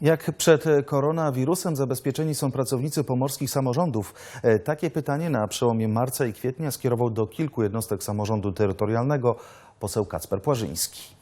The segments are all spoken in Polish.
Jak przed koronawirusem zabezpieczeni są pracownicy pomorskich samorządów? E, Takie pytanie na przełomie marca i kwietnia skierował do kilku jednostek samorządu terytorialnego poseł Kacper Płażyński.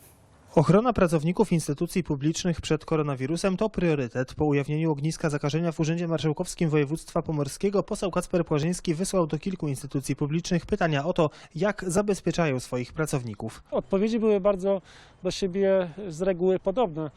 Ochrona pracowników instytucji publicznych przed koronawirusem to priorytet. Po ujawnieniu ogniska zakażenia w Urzędzie Marszałkowskim Województwa Pomorskiego poseł Kacper Płażyński wysłał do kilku instytucji publicznych pytania o to, jak zabezpieczają swoich pracowników. Odpowiedzi były bardzo do siebie z reguły podobne.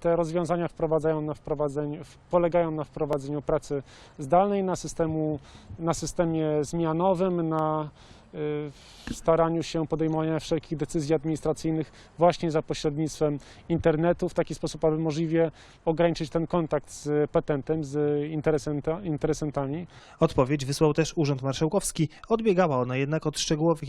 Te rozwiązania wprowadzają na wprowadzeniu, polegają na wprowadzeniu pracy zdalnej, na, systemu, na systemie zmianowym, na y, staraniu się podejmowania wszelkich decyzji administracyjnych właśnie za pośrednictwem internetu, w taki sposób, aby możliwie ograniczyć ten kontakt z petentem, z interesenta, interesentami. Odpowiedź wysłał też Urząd Marszałkowski. Odbiegała ona jednak od szczegółowych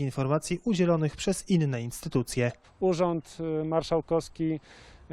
informacji udzielonych przez inne instytucje. Urząd y, Marszałkowski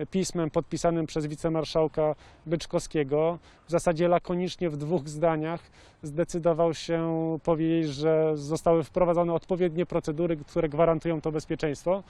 pismem podpisanym przez wicemarszałka Byczkowskiego, w zasadzie lakonicznie w dwóch zdaniach, zdecydował się powiedzieć, że zostały wprowadzone odpowiednie procedury, które gwarantują to bezpieczeństwo.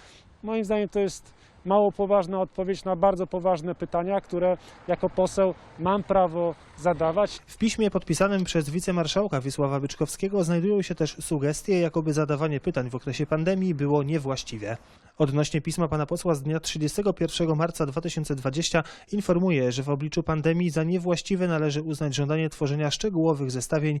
Moim zdaniem to jest mało poważna odpowiedź na bardzo poważne pytania, które jako poseł mam prawo zadawać. W piśmie podpisanym przez wicemarszałka Wiesława Byczkowskiego znajdują się też sugestie, jakoby zadawanie pytań w okresie pandemii było niewłaściwe. Odnośnie pisma pana posła z dnia 31 marca 2020 informuje, że w obliczu pandemii za niewłaściwe należy uznać żądanie tworzenia szczegółowych zestawień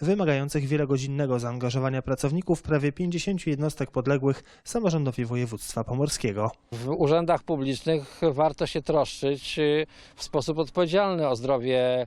wymagających wielogodzinnego zaangażowania pracowników prawie 50 jednostek podległych samorządowi województwa pomorskiego. W urzędach publicznych warto się troszczyć y, w sposób odpowiedzialny o zdrowie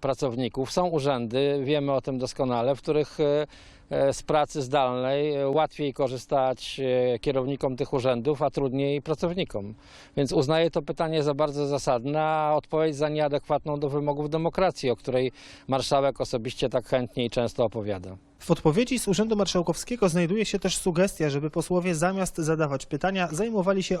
pracowników. Są urzędy, wiemy o tym doskonale, w których e, e, z pracy zdalnej e, łatwiej korzystać e, kierownikom tych urzędów, a trudniej pracownikom. Więc uznaję to pytanie za bardzo zasadne, a odpowiedź za nieadekwatną do wymogów demokracji, o której marszałek osobiście tak chętnie i często opowiada. W odpowiedzi z Urzędu Marszałkowskiego znajduje się też sugestia, żeby posłowie zamiast zadawać pytania, zajmowali się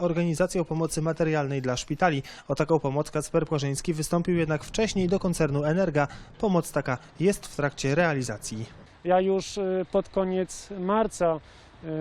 organizacją pomocy materialnej dla szpitali. O taką pomoc Kacper Płażyński wystąpił jednak wcześniej do koncernu Energa. Pomoc taka jest w trakcie realizacji. Ja już y, pod koniec marca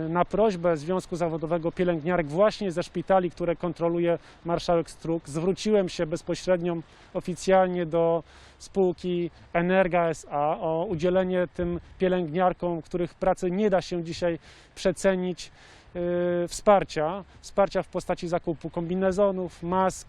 na prośbę Związku Zawodowego Pielęgniarek właśnie ze szpitali, które kontroluje marszałek Struk, zwróciłem się bezpośrednio oficjalnie do spółki Energa SA o udzielenie tym pielęgniarkom, których pracy nie da się dzisiaj przecenić, y, wsparcia, wsparcia w postaci zakupu kombinezonów, mask,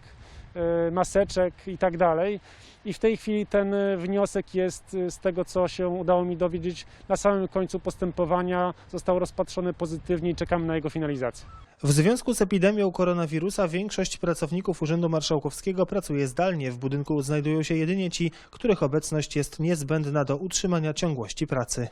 maseczek i tak dalej. I w tej chwili ten y, wniosek jest, y, z tego co się udało mi dowiedzieć, na samym końcu postępowania został rozpatrzony pozytywnie i czekamy na jego finalizację. W związku z epidemią koronawirusa większość pracowników Urzędu Marszałkowskiego pracuje zdalnie. W budynku znajdują się jedynie ci, których obecność jest niezbędna do utrzymania ciągłości pracy.